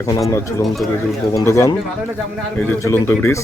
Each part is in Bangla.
এখন আমরা ঝুলন্ত ব্রিজ উঠবো বন্ধুগণ এই যে ঝুলন্ত ব্রিজ,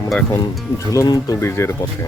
আমরা এখন ঝুলন্ত ব্রিজের পথে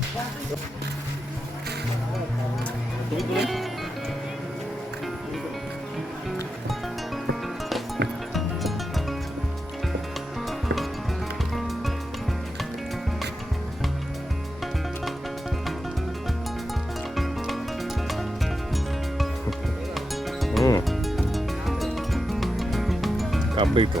তো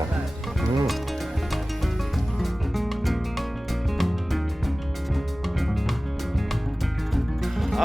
হুম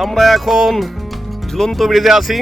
আমরা এখন ঝুলন্ত ব্রিজে আছি।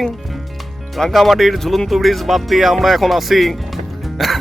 রাঙ্কামাটির ঝুলন্ত ব্রিজ বাদ দিয়ে আমরা এখন আছি।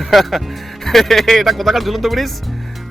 এটা কোথাকার ঝুলন্ত ব্রিজ?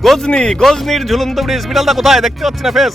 গজনি গজনির ঝুলন্ত ব্রিজ। বিড়ালটা কোথায়? দেখতে পাচ্ছি না ফেস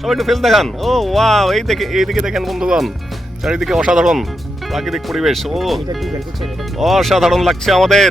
সবাই একটু ফেস দেখান। ও ওয়াও এই দেখে এইদিকে দেখেন বন্ধুগণ। চারিদিকে অসাধারণ প্রাকৃতিক পরিবেশ। ও অসাধারণ লাগছে আমাদের।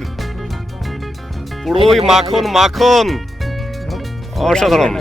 পুরোই মাখন মাখন। অসাধারণ।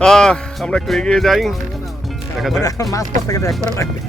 আহ, আমরা একটু এগিয়ে যাই। দেখা যাক। লাগবে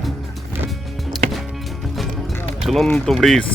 ঝুলন্ত ব্রিজ।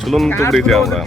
ঝুলন্ত ব্রিজে আমরা।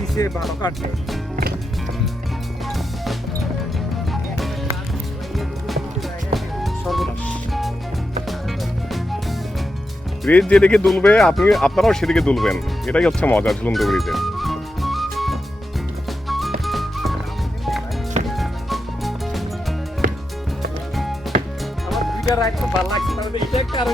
ব্রিজ যেদিকে দুলবে আপনি আপনারাও সেদিকে দুলবেন। এটাই হচ্ছে মজা ঝুলন্ত ব্রিজে।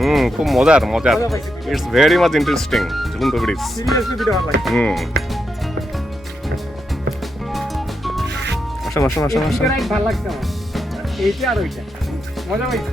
হুম খুব মজার মজার ইটস ভেরি মাচ ইন্টারেস্টিং ঝুলন্ত ব্রিজ হুম আসুন আসুন আসুন এই আসুন ভালো লাগছে আমার এইটা আর ওইটা। মজা পাইছি?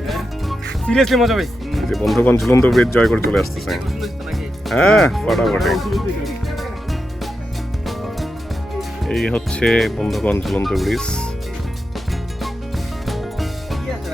সিরিয়াসলি মজা পাইছি? যে বন্ধুগণ ঝুলন্ত ব্রিজ জয় করে চলে আসতেছে। হ্যাঁ ফটাফটি। এই হচ্ছে বন্ধুগণ ঝুলন্ত ব্রিজ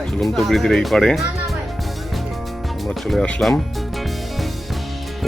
ঝুলন্ত ব্রিজের এই পারে আমরা চলে আসলাম।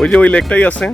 ওই যে ওই লেকটাই আছে।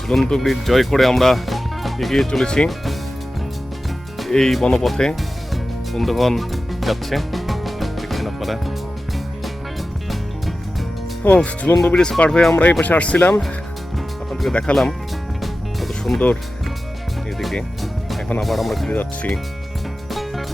ঝুলন্ত ব্রিজ জয় করে আমরা এগিয়ে চলেছি। এই বনপথে বন্ধুগণ যাচ্ছে। দেখছেন আপনারা। ও ঝুলন্ত ব্রিজ পার হয়ে আমরা এই পাশে আসছিলাম। আপনাদেরকে দেখালাম কত সুন্দর এদিকে। এখন আবার আমরা ফিরে যাচ্ছি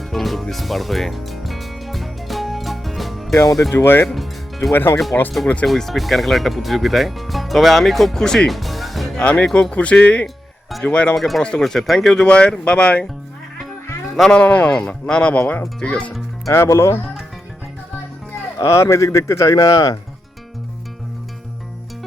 ঝুলন্ত ব্রিজ পার হয়ে। আমাদের জুবাইয়ের জুবাইর আমাকে পরাস্ত করেছে ওই স্পিড ক্যান খেলার একটা প্রতিযোগিতায়। তবে আমি খুব খুশি। আমি খুব খুশি জুবাইর আমাকে পরাস্ত করেছে। Thank you Zubair. Bye bye না না না না না না না না, বাবা, ঠিক আছে। হ্যাঁ বলো। আর ম্যাজিক দেখতে চাই না।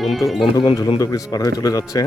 বন্ধু, বন্ধুগণ, ঝুলন্ত ব্রিজ পার হয়ে চলে যাচ্ছে।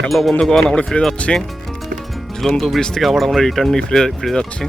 হ্যালো বন্ধুগণ, আমরা ফিরে যাচ্ছি। ঝুলন্ত ব্রিজ থেকে আবার আমরা রিটার্ন নিয়ে ফিরে ফিরে যাচ্ছি।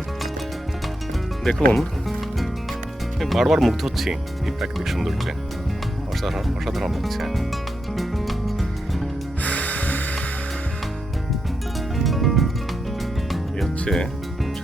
দেখুন বারবার মুগ্ধ হচ্ছি। এই প্রাকৃতিক সৌন্দর্যে। অসাধারণ অসাধারণ লাগছে।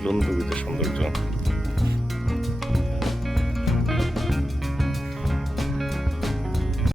বন্ধুদের সৌন্দর্য